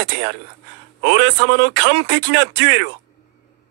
せてやる。俺様の完璧なデュエルを。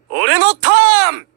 俺のターン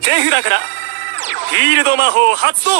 手札から、フィールド魔法発動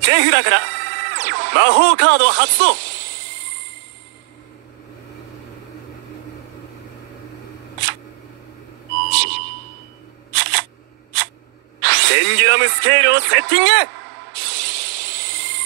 手札から、魔法カード発動ペンギュラムスケールをセッティング。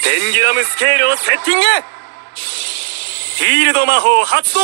ペンギュラムスケールをセッティング。フィールド魔法発動。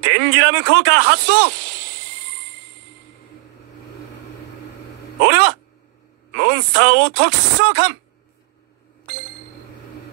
ペンギュラム効果発動。俺はモンスターを特殊召喚。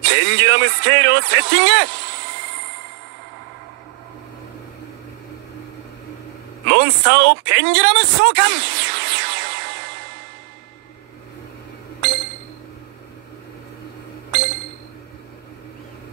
ペンギュラムスケールをセッティング。ンスターをペンギュラム召喚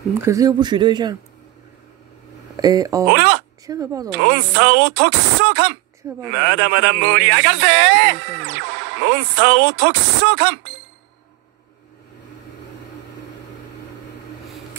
嗯，可是又不取对象。哎哦，俺は千和暴走。モンスターを特殊召喚千和暴走まだまだ盛り上がるぜモンスターを特殊召喚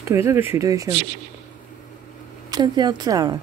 对，这个取对象，但是要炸了。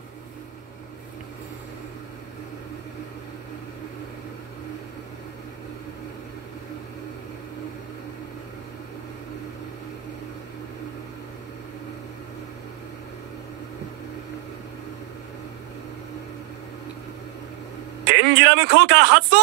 ンギラム効果発動！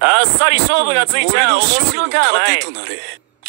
あっさり勝負がついちゃ面白かない。となれ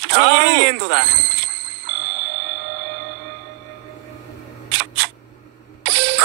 ターンエンドだ。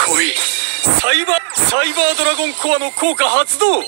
来いサイバーサイバードラゴンコアの効果発動！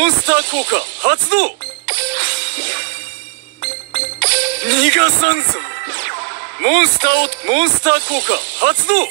モンスター効果発動。逃がさんぞ。モンスターをモンスター効果発動。い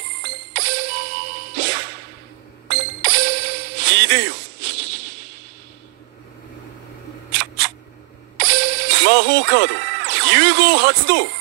でよ。魔法カード融合発動。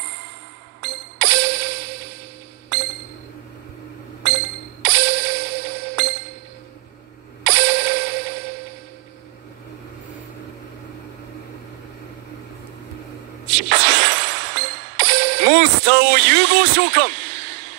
モンスターを融合召喚。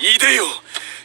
いでよ。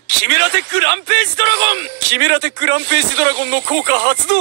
キメラテックランページドラゴン。キメラテックランページドラゴンの効果発動。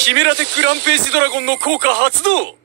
キメラテックランページドラゴンの効果発動。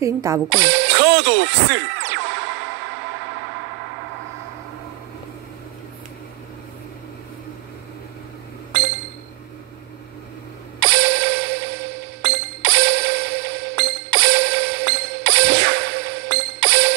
这已经打不过了。カードを伏せる。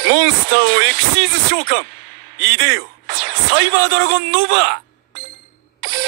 モンスターをエクシーズ召喚。いでよサイバードラゴンノバ。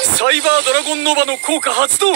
サイバードラゴンノバの効果発動。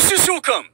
スターを特殊召喚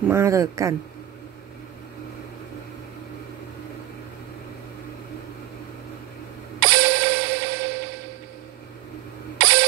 妈的，干！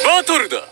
バトルだ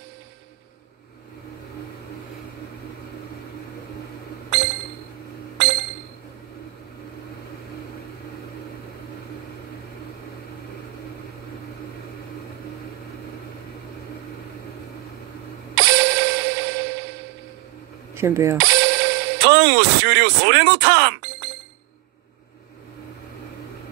先不要。ターンを終了する。俺のターン。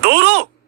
ドロー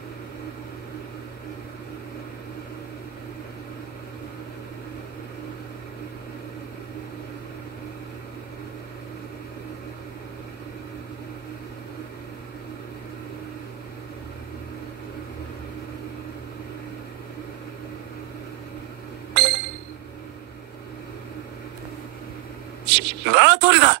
バトルだ。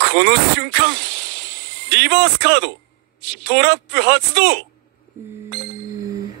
この瞬間リバースカードトラップ発動。二、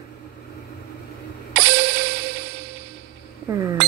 三、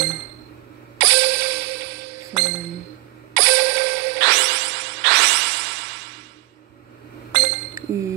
一、二、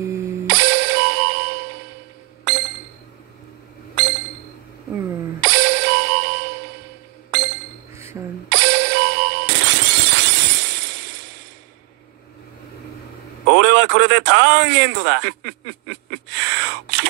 これでターンエンドだ。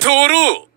ドロー。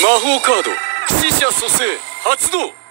魔法カード。死者蘇生。発動。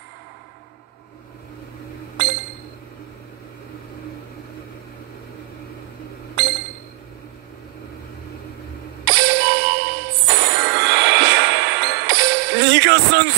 逃がさんぞ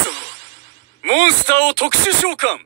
モンスターを特殊召喚。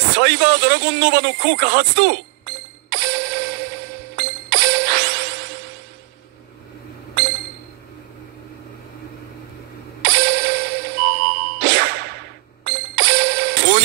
サイバードラゴンノバの効果発動。鬼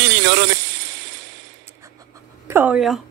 にならね。靠腰。